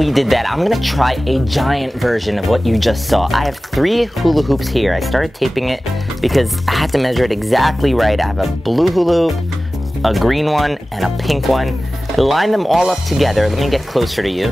we did that, I'm gonna try a giant version of what you just saw. I have three hula hoops here. I started taping it because I had to measure it exactly right. I have a blue hula hoop, a green one, and a pink one. I line them all up together. Let me get closer to you.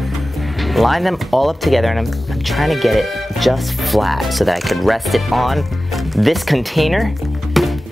Line them all up together, and I'm, I'm trying to get it just flat so that I could rest it on this container,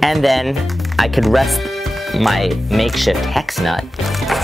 and then I could rest my makeshift hex nut,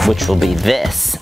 which will be this,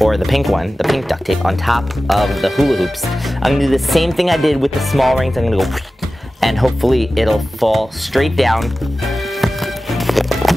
or the pink one, the pink duct tape, on top of the hula hoops. I'm gonna do the same thing I did with the small rings. I'm gonna go, and hopefully it'll fall straight down.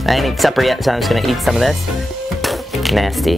I ain't eat supper yet, so I'm just gonna eat some of this. Nasty.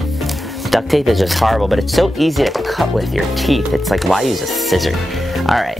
Duct tape is just horrible, but it's so easy to cut with your teeth. It's like, why use a scissor? All right.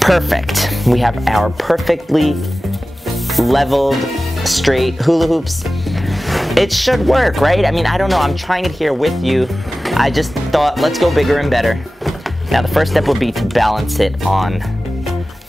Perfect. We have our perfectly leveled, straight hula hoops. It should work, right? I mean, I don't know. I'm trying it here with you. I just thought, let's go bigger and better. Now, the first step would be to balance it on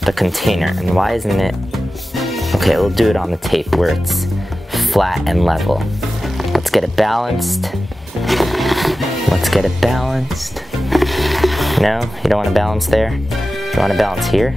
the container. And why isn't it? Okay, we'll do it on the tape where it's flat and level. Let's get it balanced. Let's get it balanced. No, you don't want to balance there? You want to balance here?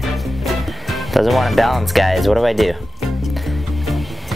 Doesn't want to balance, guys. What do I do?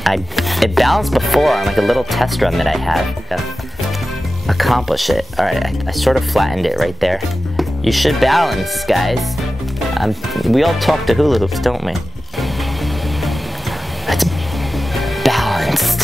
I it balanced before on like a little test run that I had. to Accomplish it. All right, I, I sort of flattened it right there. You should balance, guys. Um, we all talk to hula hoops, don't we? It's balanced.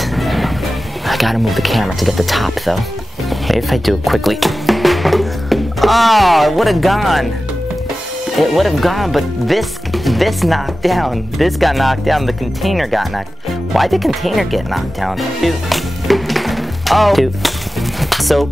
I gotta move the camera to get the top though. Maybe if I do it quickly. Oh, it would have gone. It would have gone, but this this knocked down. This got knocked down. The container got knocked. Why did the container get knocked down? Two. Oh. Two. So.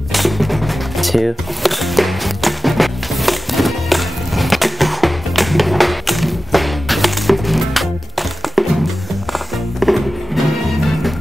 Two.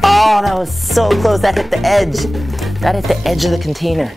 Oh, that was so close. That hit the edge. That hit the edge of the container.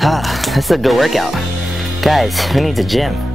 Ah, that's a good workout. Guys, who needs a gym?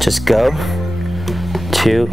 Just go to.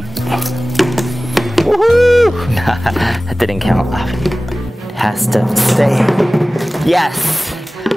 Woohoo! that didn't count. Has to stay. Yes!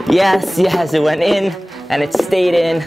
Yes, yes, it went in and it stayed in.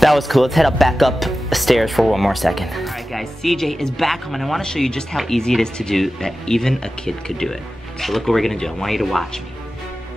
That was cool. Let's head up back up stairs for one more second. Alright guys, CJ is back home and I want to show you just how easy it is to do that even a kid could do it. So look what we're gonna do. I want you to watch me.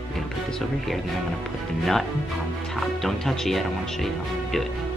We're gonna put this over here and then I'm gonna put the nut on top. Don't touch it yet, I wanna show you how I'm gonna do it.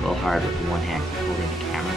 A little hard with one hand holding the camera.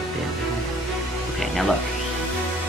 Okay, now look.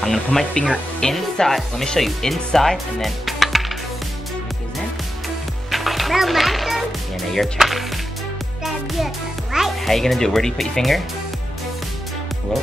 I'm gonna put my finger inside. Let me show you. Inside and then it goes in. Now my turn. Yeah, now your turn. Then your turn, right? How you gonna do it? Where do you put your finger? Whoa.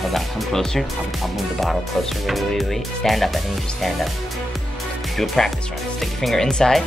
Hold on, come closer. I'll, I'll move the bottle closer. Wait, wait, wait, wait. Stand up. I think you should stand up. Do a practice run. Stick your finger inside.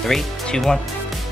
Three, two, one.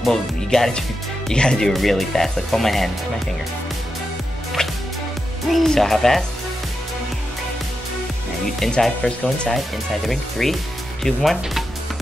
Well, you gotta do. You gotta do it really fast. Like hold my hand, my finger. So how fast? Now you inside. First, go inside. Inside the ring. Three, two, one.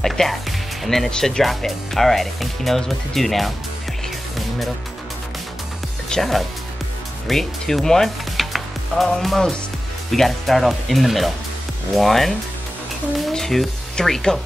Like that. And then it should drop in. All right. I think he knows what to do now. Very careful in the middle. Good job. Three, two, one. Almost. We gotta start off in the middle. One, two, three, go.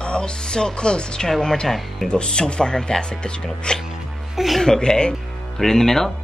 Oh, so close. Let's try it one more time. You're gonna go so far and fast like this. You're gonna. okay. Put it in the middle.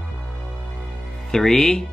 Three,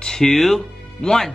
two, one.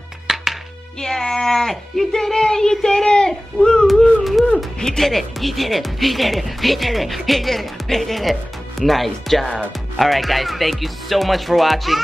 Yeah! You did it! You did it! Woo, woo, woo! He did it! He did it! He did it! He did it! He did it! He did it! Nice job. All right, guys. Thank you so much for watching.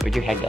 Where'd your head go?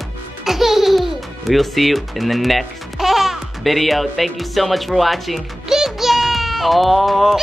We will see you in the next video. Thank you so much for watching. Oh,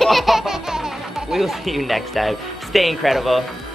whoa. we will see you next time. Stay incredible.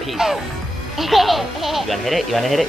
Peace. You wanna hit it? You wanna hit it?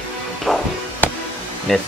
Miss.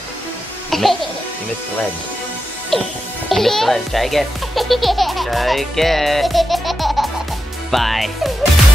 You missed, you missed the ledge. You missed the ledge. Try again. Try again. Bye.